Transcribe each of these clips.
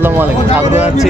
আসসালামু আলাইকুম। স্বাগত জানাচ্ছি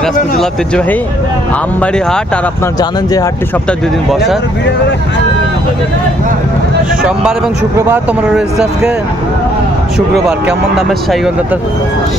দিনাজপুর জেলা ঐতিহ্যবাহী আমবাড়ি হাট। আর আপনার জানেন যে হাটটি সপ্তাহে দুই দিন বসে। সোমবার এবং শুক্রবার তোমরা রয়েছে আজকে। শুক্রবার কেমন দামের সাইগন্ধার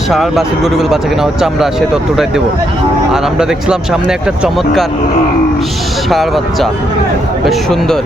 সার বাসের গরুগুলো বাচ্চা কেনা হচ্ছে আমরা সে তথ্যটাই দেবো। আর আমরা দেখছিলাম সামনে একটা চমৎকার ষাঁড় বাচ্চা। বেশ সুন্দর।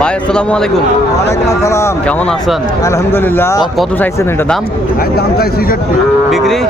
ভাই আসসালামু আলাইকুম। ওয়ালাইকুম আসসালাম। কেমন আছেন? আলহামদুলিল্লাহ। কত চাইছেন এটা দাম? ভাই দাম চাই ছিষট্টি। বিক্রি?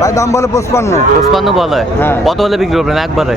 ভাই দাম বলে পঁচপান্ন। পঁচপান্ন বলে? হ্যাঁ। কত হলে বিক্রি করবেন একবারে?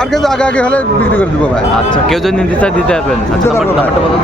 আর কিছু আগে আগে হলে বিক্রি করে দেবো ভাই। আচ্ছা কেউ যদি নিতে চায় দিতে পারবেন। আচ্ছা নাম্বারটা বলেন।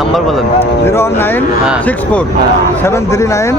নাম্বার বলেন। জিরো ওয়ান নাইন হ্যাঁ। সিক্স ফোর হ্যাঁ। Seven three nine.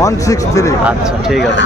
One six three. আচ্ছা ঠিক আছে।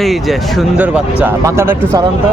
এই যে সুন্দর বাচ্চা। মাথাটা একটু চালান তো।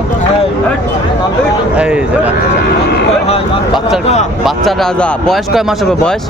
এই যে বাচ্চা। বাচ্চা রাজা। বয়স কয় মাস হবে? বয়স?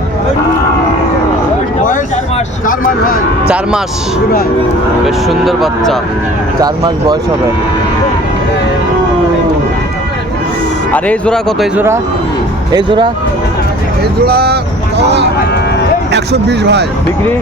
চার মাস। বেশ সুন্দর বাচ্চা। চার মাস বয়স হবে। আর এই জোড়া কত? এই জোড়া? এই জোড়া? এই জোড়া একশো বিশ ভাই। বিক্রি?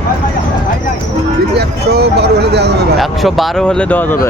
একশো বারো হলে দেওয়া যাবে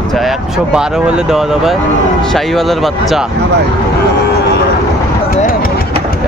আচ্ছা একশো বারো হলে দেওয়া যাবে শাহিওয়ালের বাচ্চা। হ্যাঁ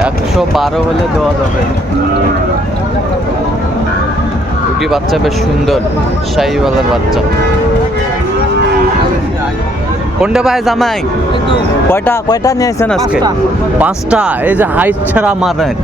একশো বারো হলে দেওয়া যাবে। দুটি বাচ্চা বেশ সুন্দর শাহিওয়ালের বাচ্চা। কোনটা ভাই জামাই? কয়টা কয়টা নিয়ে আসছেন আজকে? পাঁচটা। এই যে হাইট ছাড়া মানের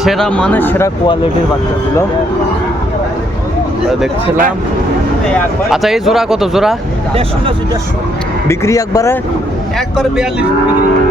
সেরা মানে সেরা কোয়ালিটির বাচ্চাগুলো। দেখছিলাম। আচ্ছা এই জোড়া কত জোড়া? বিক্রি একবারে?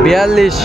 বিয়াল্লিশ।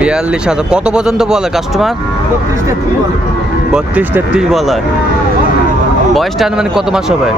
বিয়াল্লিশ হাজার। কত পর্যন্ত বলে কাস্টমার বত্রিশ তেত্রিশ বলে। বয়সটা মানে কত মাস হবে?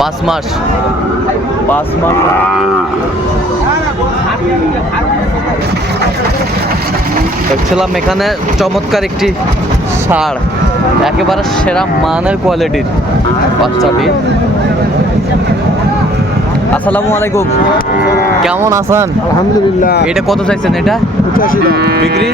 পাঁচ মাস। পাঁচ মাস। দেখছিলাম এখানে চমৎকার একটি সার একেবারে সেরা মানের কোয়ালিটির বাচ্চাটি। আসসালামু আলাইকুম। কেমন আছেন? আলহামদুলিল্লাহ। এটা কত চাইছেন এটা? বিক্রি?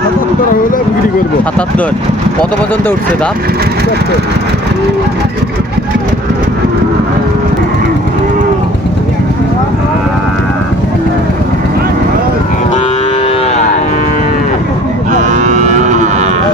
সাতাত্তর হলে বিক্রি করব। সাতাত্তর। কত পর্যন্ত উঠছে দাম?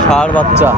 ষাঁড় বাচ্চা।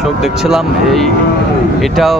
শোক দেখছিলাম এই এটাও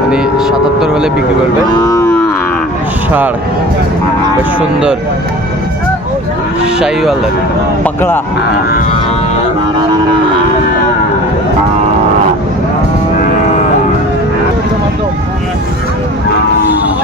মানে সাতাত্তর হলে বিক্রি করবে। ষাঁড়, বেশ সুন্দর। শাহিওয়ালের পাকড়া।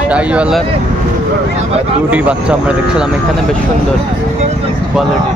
শাহিওয়ালের দুটি বাচ্চা আমরা দেখছিলাম এখানে বেশ সুন্দর কোয়ালিটি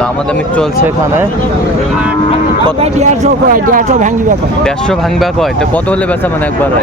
দামাদামি চলছে এখানে। কত দেড়শো কয় দেড়শো ভাঙি ব্যাপার দেড়শো ভাঙবা কয়? তো কত হলে বেচা মানে একবারে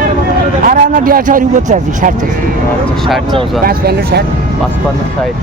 আর আমরা দেড়শো এর উপর চাচ্ছি ষাট চাচ্ছি আচ্ছা ষাট পাঁচ পনেরো ষাট। পাঁচপান্ন ষাট।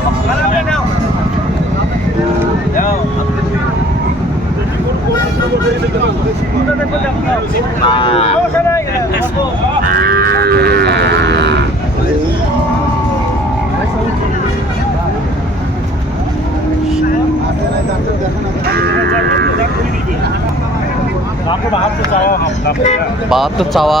বাহাত্তর চাওয়া।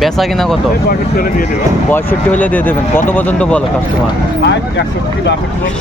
বেচা কিনা কত? পঁয়ষট্টি হলে দিয়ে দেবেন। কত পর্যন্ত বলো কাস্টমার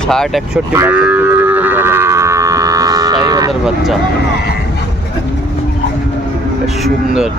ষাট, একষট্টি, বাষট্টি। শাহিওয়ালের বাচ্চা। সুন্দর।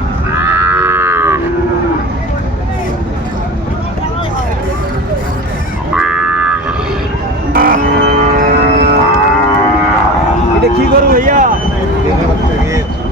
এটা কি করব ভাইয়া?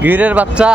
গিরের বাচ্চা।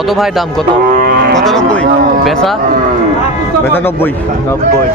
কত ভাই দাম কত? পঁচানব্বই বেচা? পঁচানব্বই নব্বই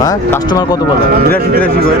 হ্যাঁ কাস্টমার কত বলে? বিরাশি তিরাশি করে।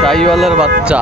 সাইওয়ালের বাচ্চা।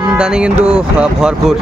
আমদানি কিন্তু ভরপুর।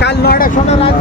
কাল নয়টা শোনো রাত।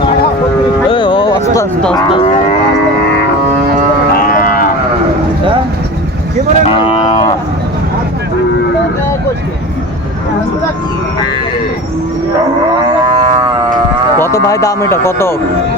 কত ভাই দাম এটা? কত?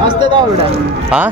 আসতে দাও এটা। হ্যাঁ?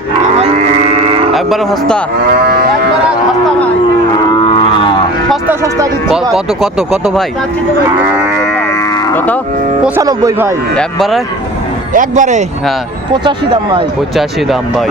একবারে সস্তা। সস্তা সস্তা দিচ্ছি কত কত কত ভাই? কত? পঁচানব্বই ভাই। একবারে? একবারে? হ্যাঁ। পঁচাশি দাম ভাই। পঁচাশি দাম ভাই।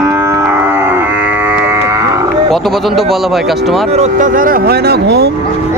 কত পর্যন্ত বলো ভাই কাস্টমার অত্যাচারে হয় না ঘুম?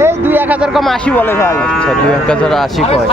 এই দুই এক হাজার কম আশি বলে ভাই। আচ্ছা দুই এক হাজার আশি কয়?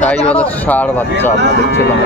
সাই হলো ষাড় বাচ্চা আমরা দেখছিলাম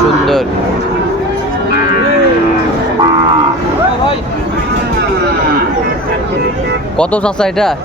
সুন্দর। কত চাচা এটা?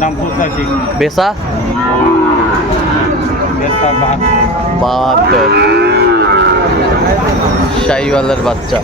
দাম পঁচাশি। বেচা? বাহাত্তর। শাহিওয়ালের বাচ্চা।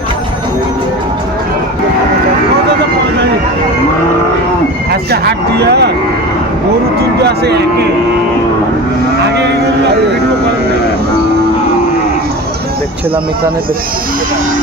আজকে হাট দিয়া গরু তুলতে আছে একে। আগে এগুলো ভিডিও করেন না দেখছিলাম এখানে বেশ-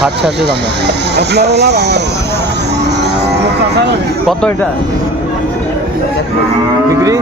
হাট সাথে দাম। আপনারও লাভ আমার কত এটা? ডিগ্রি?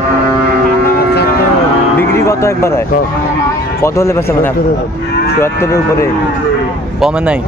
ডিগ্রি কত একবার? হয় কত হলে বেছে মানে? চুয়াত্তরের উপরে। কমে নাই।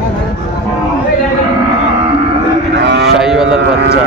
শাহিওয়ালার বাচ্চা।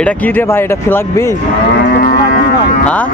এটা কি রে ভাই? এটা ফিলাকবি হ্যাঁ?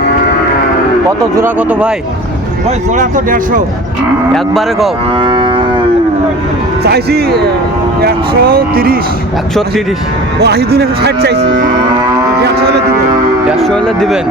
কত জোড়া কত ভাই? ভাই জোড়া তো দেড়শো। একবারে কও। চাইছি একশো তিরিশ। একশো তিরিশ। ও আশি দিন একশো ষাট চাইছি। একশো হলে দিবে দেড়শো হলে দিবেন?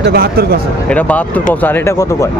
এটা বাহাত্তর কথা এটা বাহাত্তর কত আর এটা কত কয়?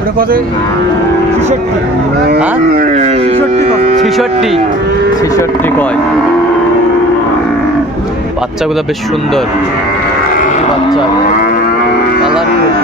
ওটা কত ছেষট্টি। হ্যাঁ? ছেষট্টি ছেষট্টি। কয়। বাচ্চাগুলো বেশ সুন্দর। বাচ্চা? কালারফুল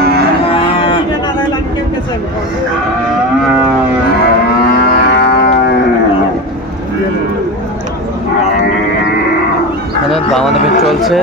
এখানে দামাদামি চলছে।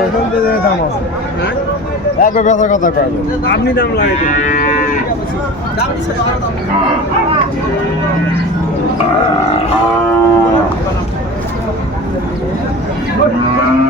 আপনি দাম লাগাই দাম